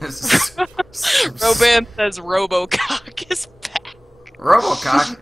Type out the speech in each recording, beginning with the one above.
Roban says Robocock is back. Robocock.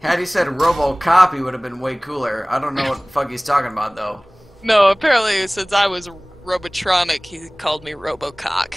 Had he said Robocop, he would have been way cooler. I don't know what the fuck he's talking about though. No, apparently since I was Robotronic, he called me Robocock.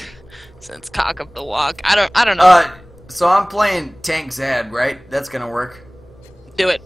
Since cock of the walk, I don't, I don't know. Uh, so I'm playing Tank Zed, right? That's gonna work. Do it,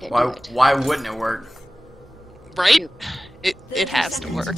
Yeah, do Why? it. Why wouldn't it work? right? It, it has to work.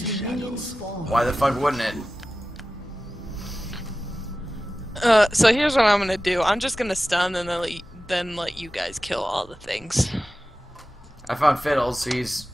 Why the fuck wouldn't it? Uh, so here's what I'm gonna do. I'm just gonna stun and then let you, then let you guys kill all the things. I found Fiddles, so he's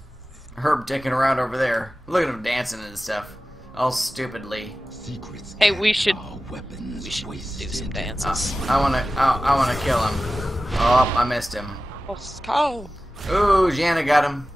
herb dicking around over there. Look at him dancing and stuff, all stupidly. Secrets Hey, we should weapons we should do wasted. some Uh, dances. I wanna, I, I wanna kill him. Oh, I missed him. Let's go. Ooh, Janna got him.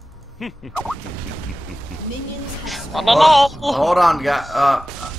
La, la, la. Hold on, guy. Uh, uh,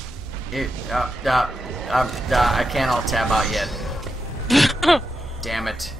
it, uh, uh, uh, uh, I can't all tab out yet. Damn it.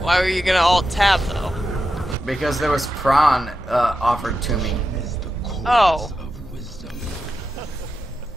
Why were you gonna alt tab though? Because there was prawn uh, offered to me. Oh.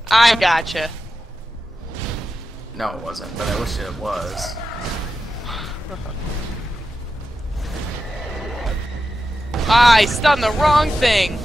I gotcha. No, it wasn't, but I wish it was. I stunned the wrong thing.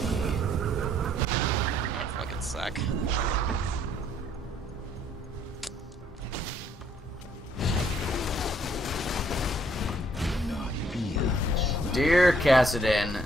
Dear Kassadin,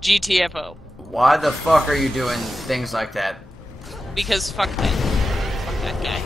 GTFO. why the fuck are you doing things like that? Because fuck that. Fuck that guy.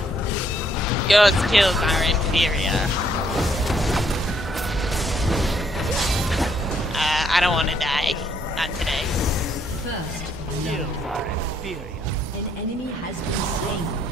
Your skills are inferior. Uh, I don't want to die. Not today. First, skills are inferior. an enemy has been slain.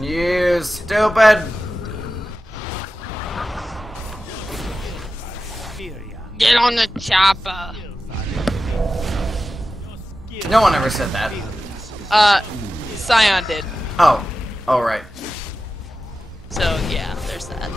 You stupid! Get on the chopper. No one ever said that. Uh, Sion did. Oh, oh right. So yeah, there's that.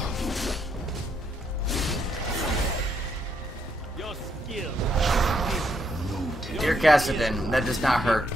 Dear Kassadin, that does not hurt.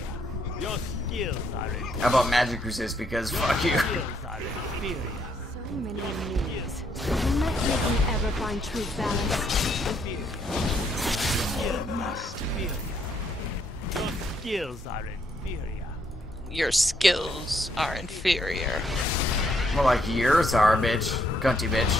Your skills are. How about magic resist? Because fuck you. Skills are inferior. So many enemies. Will let me ever find true balance. Your skills are inferior. Your skills are inferior. More like yours are, bitch. Cunty bitch.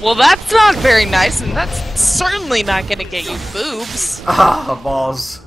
Well, that's not very nice, and that's certainly not gonna get you boobs. Ah, balls.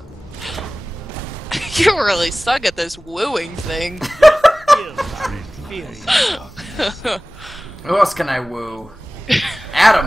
you really suck at this wooing thing. Skills are. Who else can I woo? Adam.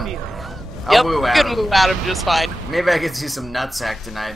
I'll yep, woo you can Adam. woo Adam just fine. Maybe I can see some nutsack tonight.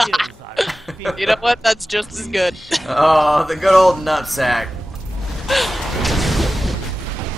Skills are inferior. You know what? That's just as good. Oh, the good old nutsack.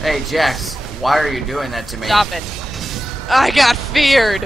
Hey, Jax, why are you doing that to me? Stop it. I got feared.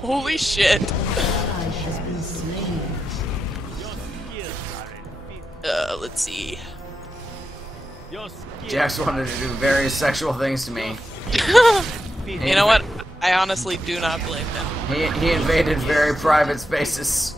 Holy shit. Ally has been slain. Skills are inferior. Uh, let's see. Jax wanted to do various sexual things to me. You know what? I honestly do not blame him. He, he invaded very private spaces.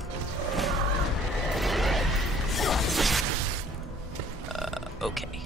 Uh, okay.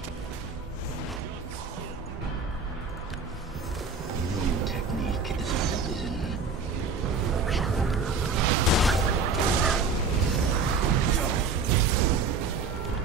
Is forbidden.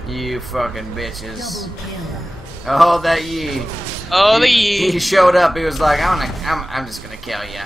You fucking bitches. Double kill. Oh, that ye. Oh, the he, he showed up. He was like, "I'm gonna, I'm, I'm just gonna kill you."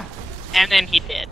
And then he did.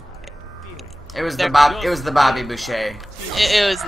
It was the There- Bob, it was the Bobby Boucher. It, it was,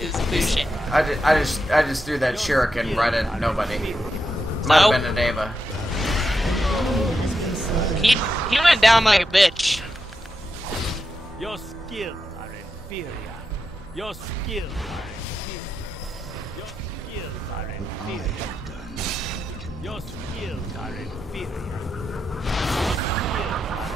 it was bullshit. I just, I just, I just threw that shuriken right at nobody. Might Nope. have been a Ava. Has been slain. He, he went down like a bitch. Your skills are inferior. Your skills are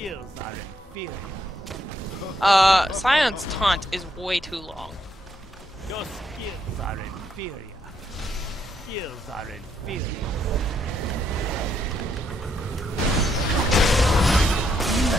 skills are inferior. Uh, Sion's taunt is way too long. Your skills are inferior. Skills are inferior.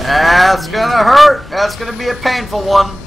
That's gonna hurt. That's gonna be a painful one.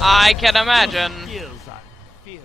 I can imagine. Skills are inferior.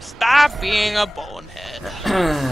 Stop being a bonehead.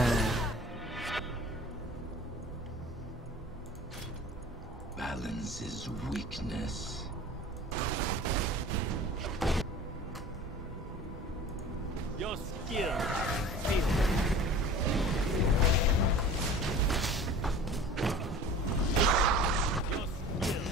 Balance is weakness. Your skill. are.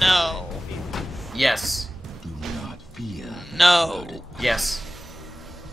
No. Yes. Do not fear. No. Yes.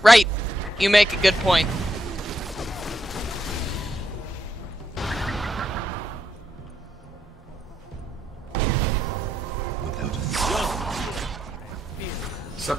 Right. You make a good point.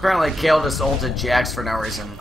Apparently Kayle just ulted Jax for no reason.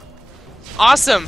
Awesome.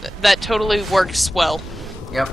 Th- that totally works well. Yep.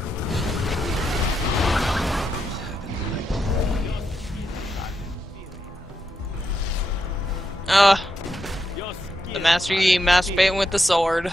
Uh, the Master are Yi inferior. masturbating with the sword.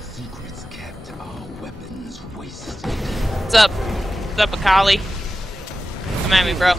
secrets kept are weapons wasted. What's up? What's up, Akali? Come at me, bro.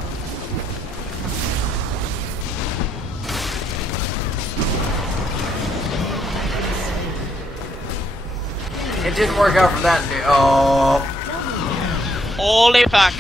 It didn't work out for that dude. Oh. Holy fuck.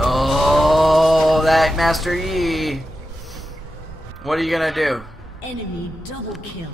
Oh, that Master Yi. What are you gonna do? Enemy double kill.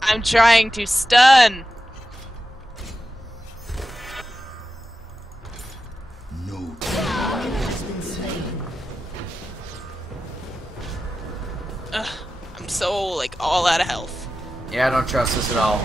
I'm trying to stun. No Ugh, I'm so, like, all out of health. Yeah, I don't trust this at all.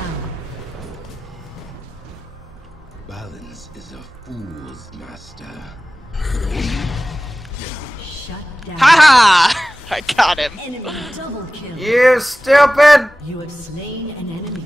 balance is a fool's master. Shut down. Haha! I got him. Enemy double kill. You stupid! You have slain an enemy.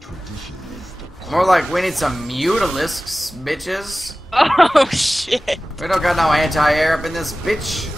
Tradition is the More like we need some mutalisks, bitches. Oh, shit. We don't got no anti-air up in this bitch.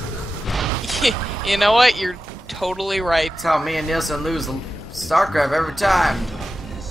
You know what? You're totally right. That's how me and Nielsen lose StarCraft every time.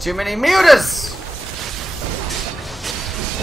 Too many mutas!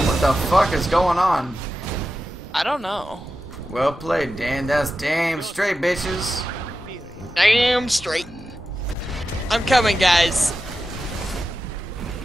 What the fuck is going on? I don't know. Well played, Dan. That's damn straight, bitches. Damn straight. I'm coming, guys.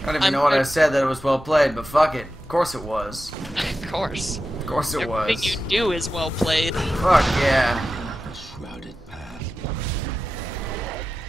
I don't even I'm know what I good. said that it was well played, but fuck it. Of course it was. Of course. Of course it Everything was. you do is well played. Fuck yeah.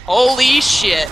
Enemy shit!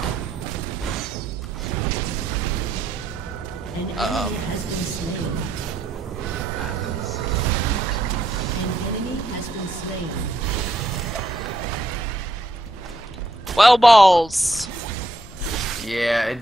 been slain. Well, balls. Yeah, it,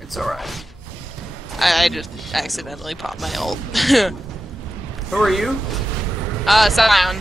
it's alright. I, I just accidentally popped my ult. Who are you? uh, Sion.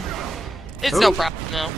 It's Who? no problem, no.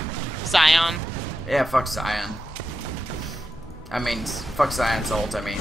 Sion. Yeah, fuck Sion. I mean, fuck Sion's ult, I mean.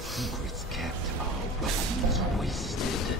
Secrets kept are wasted.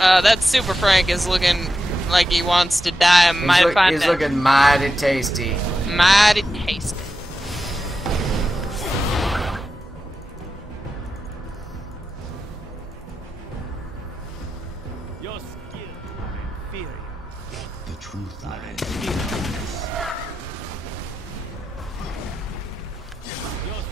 Uh, that Super Frank is looking like he wants to die. I He's, might look- he's looking mighty tasty. mighty tasty.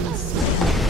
Ally has been slain.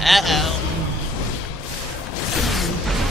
Uh oh.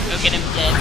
Go get him dead.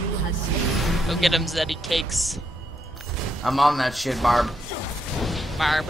You have slain Go get him Zeddy cakes. I'm on that shit, Barb. Barb.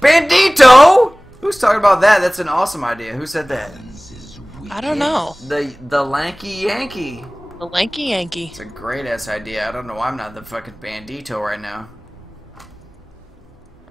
Bandito! Who's talking about that? That's an awesome idea. Who said that? Balance is weak. I don't know. The the lanky Yankee. The lanky Yankee. It's a great ass idea. I don't know why I'm not the fucking Bandito right now.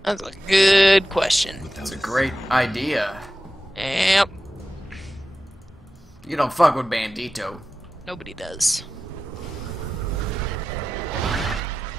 That's a good question. That's a great idea. Yep. You don't fuck with Bandito. Nobody does.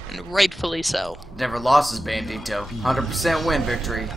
And rightfully so. Never lost his Bandito. 100% win victory.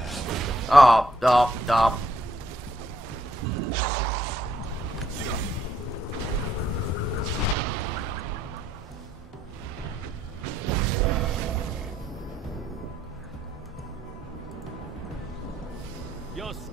Oh, oh, oh.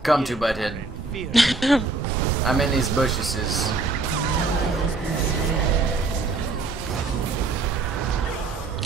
Come to Butthead. I'm in these bushes.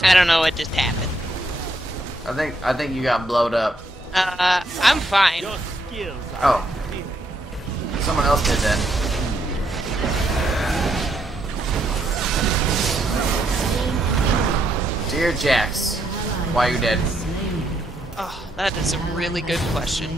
I don't know what just happened. I think I think you got blowed up. Uh, I'm fine. Your skills are Oh. inferior. Someone else did then. Dear Jax, why are you dead? Oh, that is a really good question.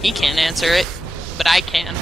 He can't answer it, but I can.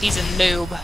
He's a noob.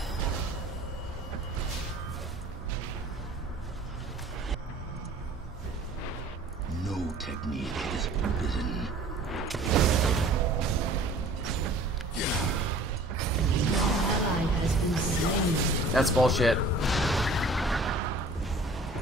Bullshit.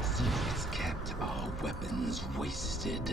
Secrets kept our weapons wasted.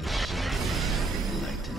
The shadows enlightened.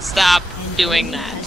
Stop doing that.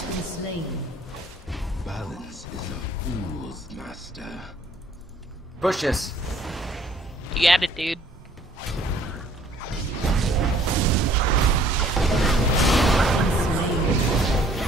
Bushes. You got it, dude.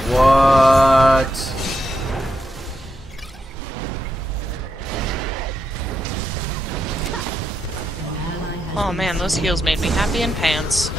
What? Oh man, those heels made me happy in pants.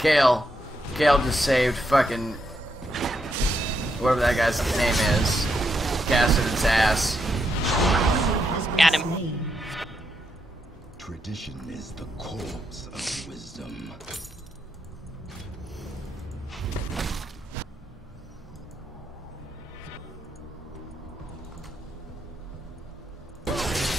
Gale. Gale just saved fucking whatever that guy's name is. Cassid's ass. Got him. Tradition is the corpse of wisdom.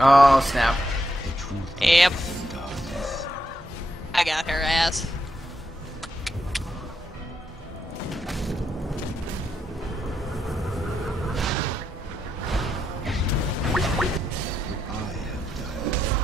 Oh snap. Yep. I got her ass.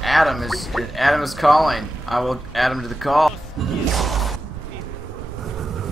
I have done Adam is Adam is calling. I will add him to the call.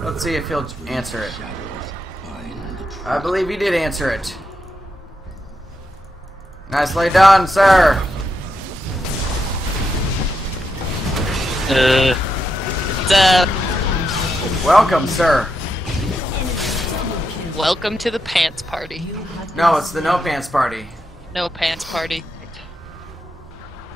Let's see if he'll answer it. shadows find the truth. I believe he did answer it. Nicely done, sir. Uh. Duh. Welcome, sir. Welcome to the pants party. No, it's the no pants party. No pants party.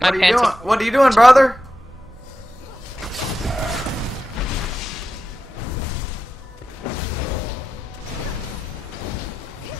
My What are you doing? What are you doing, brother?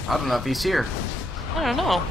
I don't know if he's here. I don't know.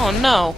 Oh no.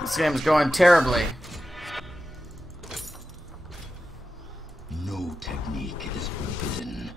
This game is going terribly. No technique is forbidden.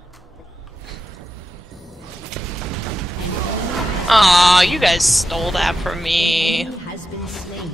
Aw, you guys stole that from me. Enemy has been slain.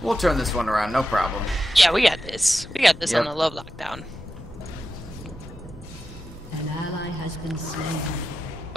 We'll turn this one around, no problem. Yeah, we got this. We got this on Yep. the love lockdown. An ally has been slain.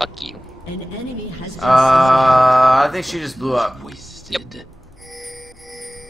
Fuck you. An enemy has been Uh, I think she just blew up. Wasted.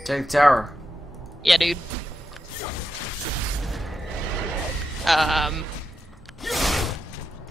Take the tower. Yeah, dude. Um,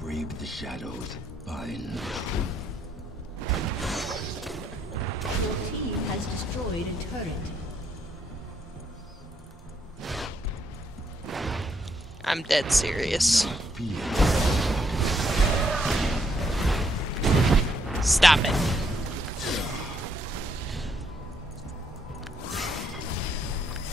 Brave the shadows. Find slain. Your team has destroyed a turret. I'm dead serious. Stop it.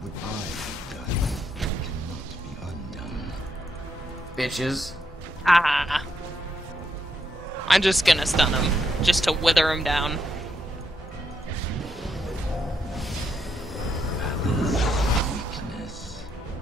What I done cannot be undone. Bitches. Ah. I'm just gonna stun him, just to wither him down.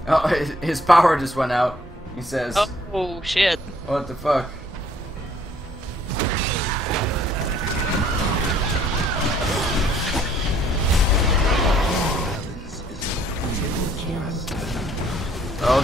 Oh, his, his power just went out. He says, oh shit. What the fuck?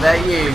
That ye.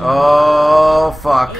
Oh, fuck.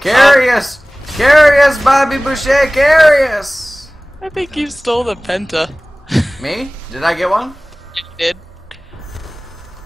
Carry us! Carry us, Bobby Boucher! Carry us! I think you stole the penta. Me? Did I get one? You did.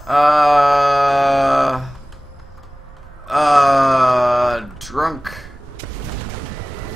Uh. Uh. Drunk.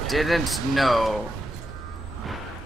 Didn't know.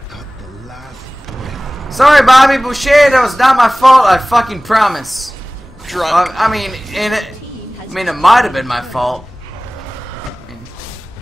Cut the last Sorry, Bobby Boucher. That was not my fault. I fucking promise. Drunk. Um, I mean, in it. I mean, it might have been my fault. I mean,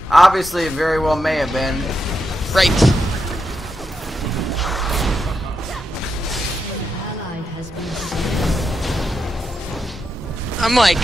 obviously, it very well may have been. right. Ally has been slain. I'm like,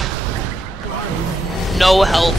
no health.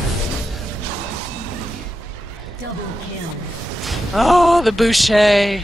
Double kill. Oh, the boucher.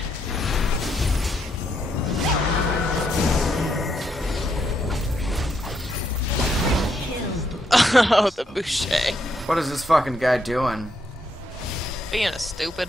Oh, the boucher. What is this fucking guy doing? Being a stupid.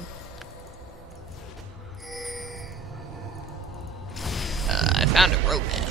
Uh, I found a rope man.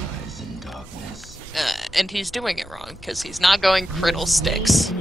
lies in darkness. Uh, and he's doing it wrong, because he's not going criddle sticks.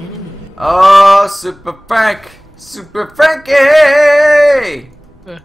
Oh, Super Frank! Super Frankie!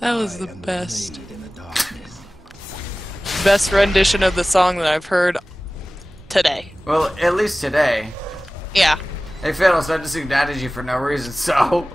That was the best. the. Best rendition of the song that I've heard today. Well, at least today. Yeah. Hey, Fiddles, I just ignited you for no reason, so.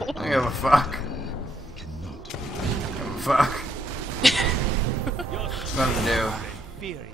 I don't give a fuck. Cannot be Give a fuck. Nothing to do. inferior.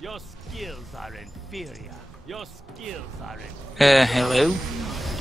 Your skills are inferior. Your skills are inferior. Uh, hello?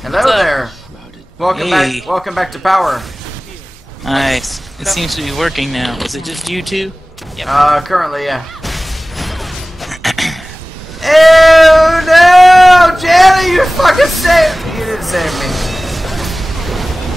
Hello up? there. shrouded. Welcome Hey. back. Welcome back to power. Nice. It seems to be working now. Is it just you two? Uh, currently, yeah. Ew, no! Jenny, you fucking saved me! You didn't save me.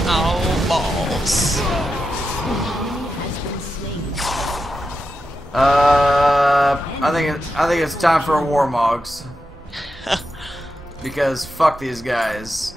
Oh, balls. Enemy has been slain. Uh, I think it, I think it's time for a Warmogs. because fuck these guys.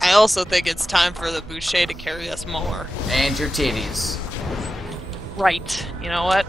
I also think it's time for the boucher to carry us more. And your titties. Right. You know what?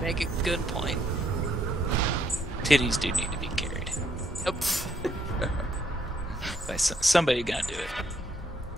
You make a good point. Titties do need to be carried. Nope. By some, somebody gotta do it.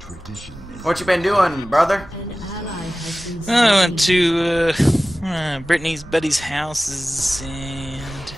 Tradition What you been doing, brother? An ally has been I went to uh, uh, Brittany's buddy's houses and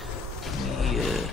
we uh,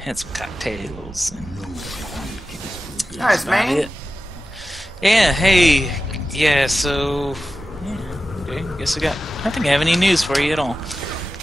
had some cocktails and Nice, man. it. Yeah, hey, yeah, so yeah, okay, guess I got. I don't think I have any news for you at all.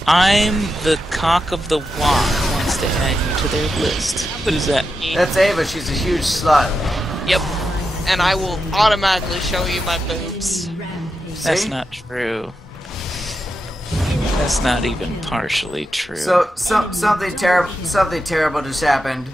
I'm the cock of the walk. Wants to add you to their list. Who's that? That's Ava. She's a huge slut. Yep. And I will automatically show you my boobs. That's See? not true. That's not even partially true. So, so something terrible, something terrible just happened,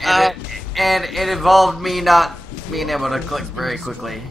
and, Uh, it, and it involved me not being able to click very quickly.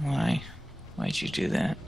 Why? Why'd you do that?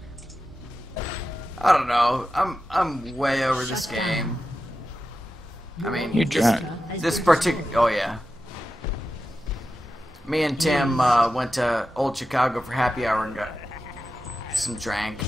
I don't know. I'm I'm way over this game. I mean, You're this, drunk. this particular. Oh yeah. Me and Tim uh, went to Old Chicago for happy hour and got some drank.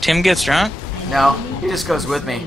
Tim gets drunk? No, he just goes with me.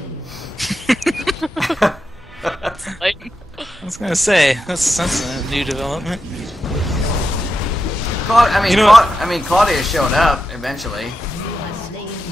I was gonna say that's that's a new development. Claud- I mean, You know- Claud- I mean, Claudia showed up eventually.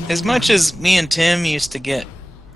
As much as me and Tim used to get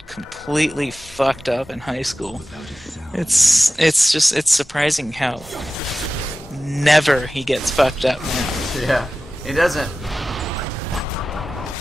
completely fucked up in high school, it's it's just it's surprising how never he gets fucked up now. Yeah, he doesn't.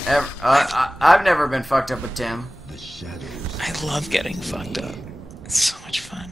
Ever, uh, I, I've never been fucked up with Tim. I love getting fucked up. It's so much fun.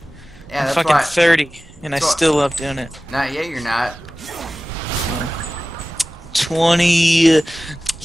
Yeah, I'm fucking why. 30 and I still love doing it. Not yet. You're not. 20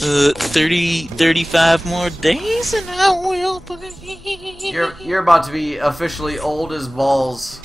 uh, 30 35 more days and I will be You're you're about to be officially old as balls,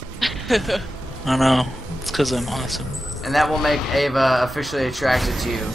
I know. It's cuz I'm awesome. and that will make Ava officially attracted to you.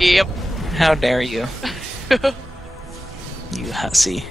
yep. How dare you? you hussy.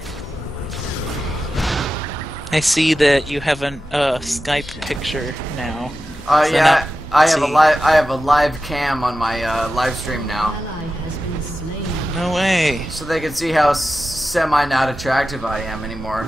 I see that you have a uh, Skype picture now. Uh, So yeah, now- I have a live I have a live cam on my uh, live stream now, Ally has been slain. No way. so they can see how semi not attractive I am anymore.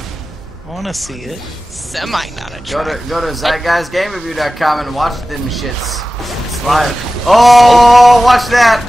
I want to see it. Semi not attractive. Go to go to zeitgeistgamereview.com and watch them shits. It's live. Oh, watch that!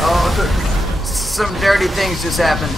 Oh, some dirty things just happened.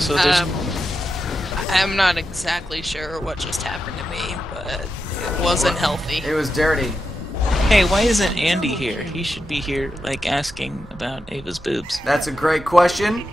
So there's Um, I'm not exactly sure what just happened to me, but it wasn't healthy. It was dirty. Hey, why isn't Andy here? He should be here like asking about Ava's boobs. That's a great question.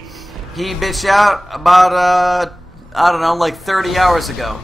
He bitched out about uh I don't know, like 30 hours ago.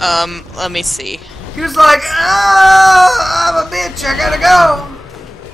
Um, let me see. He was like, "Ah, I'm a bitch. I gotta go."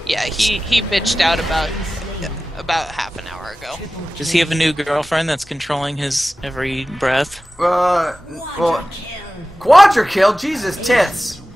Yeah, he he bitched out about about half an hour ago. Does he have a new girlfriend that's controlling his every breath? Uh, well, quadra kill. Jesus tits.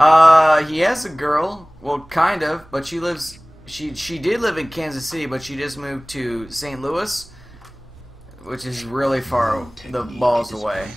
Uh, he has a girl. Well, kind of, but she lives. She she did live in Kansas City, but she just moved to St. Louis, which is really far the balls away.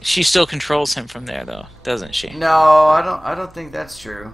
She still controls him from there, though, doesn't she? No, I don't. I don't think that's true.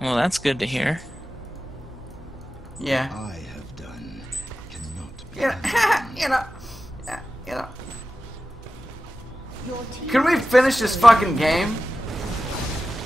Well, that's good to hear. Yeah. I have done cannot be You know, you know, yeah, you know. Can we finish this fucking game?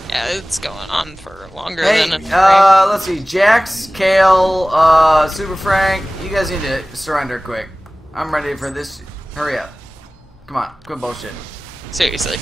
Yeah, it's going on for longer Hey, than a uh, let's see. Jax, Kayle, uh, Super Frank, you guys need to surrender quick. I'm ready for this. Hurry up. Come on, quit bullshit. seriously.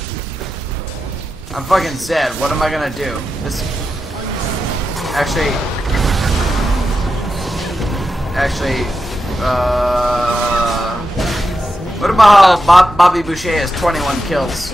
I'm fucking Zed. What am I gonna do? This. Actually. Actually. Uh. What about how Bob, Bobby Boucher has 21 kills?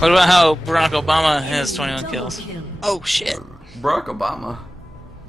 What about how Barack Obama has 21 kills? Oh shit. Barack Obama.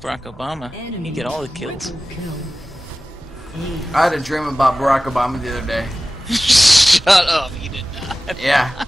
Barack Obama, he get all the kills. I had a dream about Barack Obama the other day. Shut up, you did not. Yeah.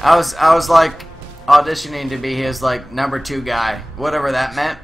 I was I was like auditioning to be his like number two guy, whatever that meant.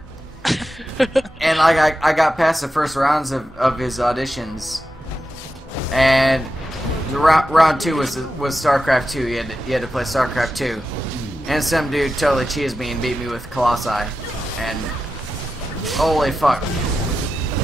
And like I, I got past the first rounds of, of his auditions, and the round, round two was was StarCraft two. You had to, had to play StarCraft two, and some dude totally cheesed me and beat me with Colossi, and holy fuck.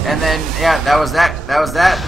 And then yeah, that was that. That was that.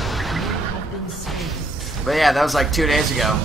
But yeah, that was like two days ago.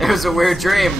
It was a weird dream.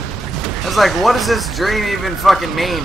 I was like, what does this dream even fucking mean?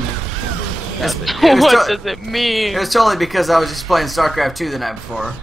It's- it, was what to- does it mean? it was totally because I was just playing StarCraft 2 the night before.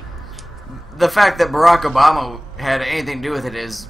The fact that Barack Obama had anything to do with it is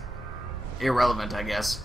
irrelevant, I guess.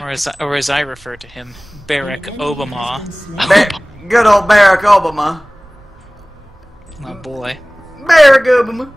Or as, or as I refer to him, Barack Obama, Ba- good old Barack Obama. my boy. Barack Obama.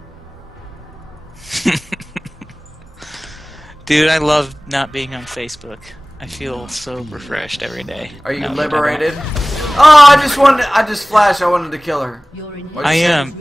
Dude, I love not being on Facebook. I feel so refreshed every day. Are you now that I don't- liberated? Oh, I just wanted. I just flashed. I wanted to kill her. Your What'd inhibitor I am.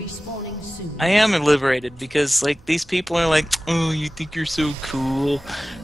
I am liberated because like these people are like, oh, you think you're so cool.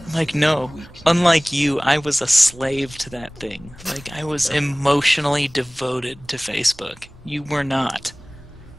I'm like, no. Unlike you, I was a slave to that thing. Like I was emotionally devoted to Facebook. You were not.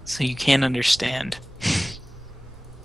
So you can't understand.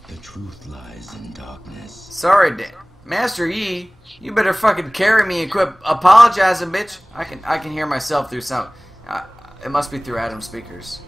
The truth lies in darkness. Sorry, da- Master Yi. You better fucking carry me and quit apologizing, bitch. I can I can hear myself through some. Uh, It must be through Adam's speakers.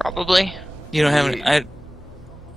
Probably. You don't have We- any, I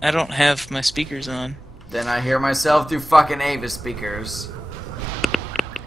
I don't have my speakers on. Then I hear myself through fucking Ava's speakers.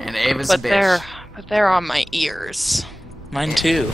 And Ava's a But bitch. they're but they're on my ears. Mine too.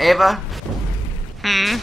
Ava, Hmm.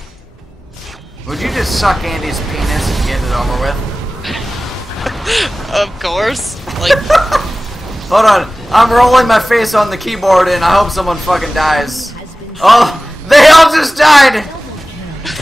would you just suck Andy's penis and get it over with? Of course. Like Hold on, I'm rolling my face on the keyboard and I hope someone fucking dies. Oh, they all just died.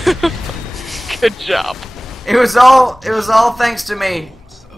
good job. It was all it was all thanks to me.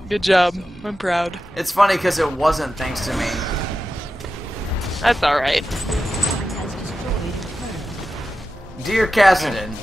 Good job. I'm proud. It's funny because it wasn't thanks to me. That's alright. has destroyed a turret. Dear Cassidy,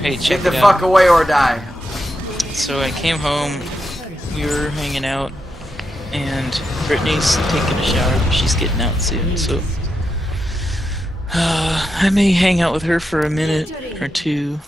Hey, check get the out. fuck away or die. So I came home, we were hanging out, and Brittany's taking a shower, but she's getting out soon, so uh, I may hang out with her for a minute or two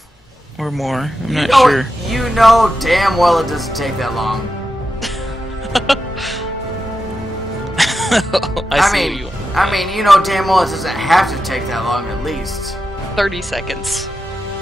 or more. I'm not You know, sure. you know damn well it doesn't take that long. I, I see mean, you. I mean, you know damn well it doesn't have to take that long at least. 30 seconds.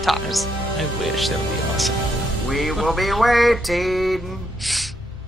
Tops. I wish that would be awesome. We will be waiting.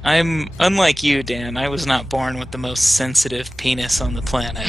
I'm unlike you, Dan. I was not born with the most sensitive penis on the planet.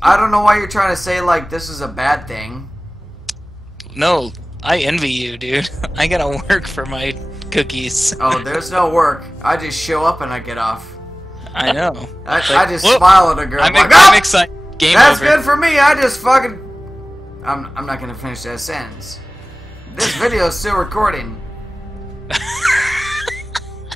I don't know why you're trying to say like this is a bad thing. No, I envy you, dude. I gotta work for my cookies. Oh, there's no work. I just show up and I get off. I know. I, Like, I just whoop. smile at a girl. I'm, like, I'm "Ah, excited. Game That's over. good for me. I just fucking. I'm, I'm not gonna finish that sentence. This video is still recording.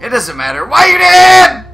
It doesn't matter. Why you did?